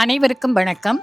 அனைவருக்கும் வணக்கம்.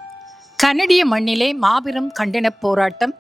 கனடிய மண்ணிலே மாபெரும் கண்டனப் போராட்டம்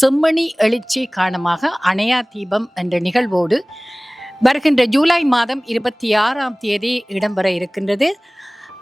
செம்மணி எழுச்சி காரணமாக அணையா தீபம் என்ற நிகழ்வோடு வருகின்ற ஜூலை மாதம் இருபத்தி ஆறாம் தேதி இடம்பெற இருக்கின்றது.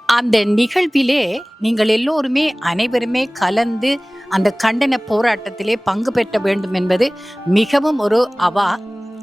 அந்த நிகழ்விலே நீங்கள் எல்லோருமே அனைவருமே கலந்து அந்த கண்டன போராட்டத்திலே பங்கு பெற்ற வேண்டும் என்பது மிகவும் ஒரு அவா.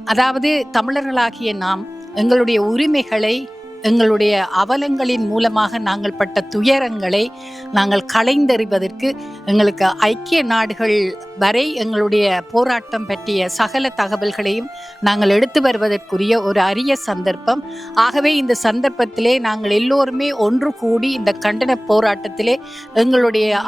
அதாவது தமிழர்களாகிய நாம் எங்களுடைய உரிமைகளை எங்களுடைய அவலங்களின் மூலமாக நாங்கள் பட்ட துயரங்களை நாங்கள் களைந்தறிவதற்கு எங்களுக்கு ஐக்கிய நாடுகள் வரை எங்களுடைய போராட்டம் பற்றிய சகல தகவல்களையும் நாங்கள் எடுத்து வருவதற்குரிய ஒரு அரிய சந்தர்ப்பம். ஆகவே இந்த சந்தர்ப்பத்திலே நாங்கள் எல்லோருமே ஒன்று கூடி இந்த கண்டன போராட்டத்திலே எங்களுடைய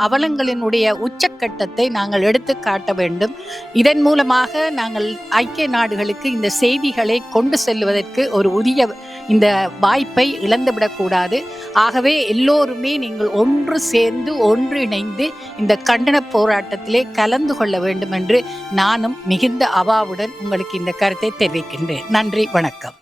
அவலங்களினுடைய உச்சக்கட்டத்தை நாங்கள் எடுத்து காட்ட வேண்டும். இதன் மூலமாக நாங்கள் ஐக்கிய நாடுகளுக்கு இந்த செய்திகளை கொண்டு செல்வதற்கு ஒரு உரிய இந்த வாய்ப்பு இழந்துவிடக்கூடாது. ஆகவே எல்லோருமே நீங்கள் ஒன்று சேர்ந்து ஒன்றிணைந்து இந்த கண்டன போராட்டத்திலே கலந்து கொள்ள வேண்டும் என்று நானும் மிகுந்த அவாவுடன் உங்களுக்கு இந்த கருத்தை தெரிவிக்கின்றேன். நன்றி வணக்கம்.